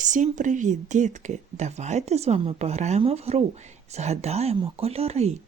Всім привіт, дітки! Давайте з вами пограємо в гру, згадаємо кольори.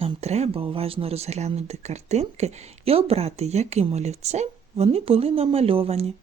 Нам треба уважно розглянути картинки і обрати, яким олівцем вони були намальовані.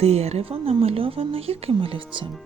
Дерево намальовано яким олівцем?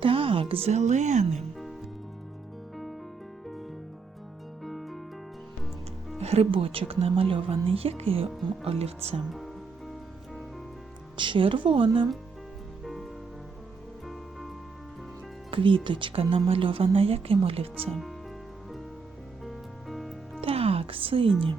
Так, зеленим. Грибочок намальований яким олівцем? Червоним. Квіточка намальована яким олівцем? Так, синім.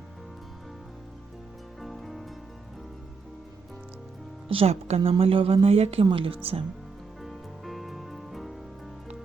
Жабка намальована яким олівцем?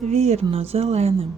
Вірно, зеленим.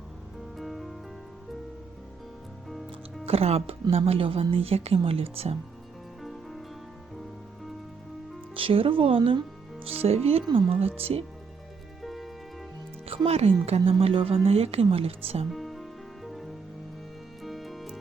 Краб намальований яким олівцем? Червоним. Все вірно, молодці. Хмаринка намальована яким олівцем?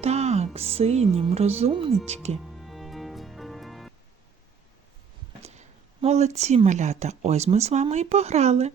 Так, синім, розумнички. Молодці малята, ось ми з вами і пограли.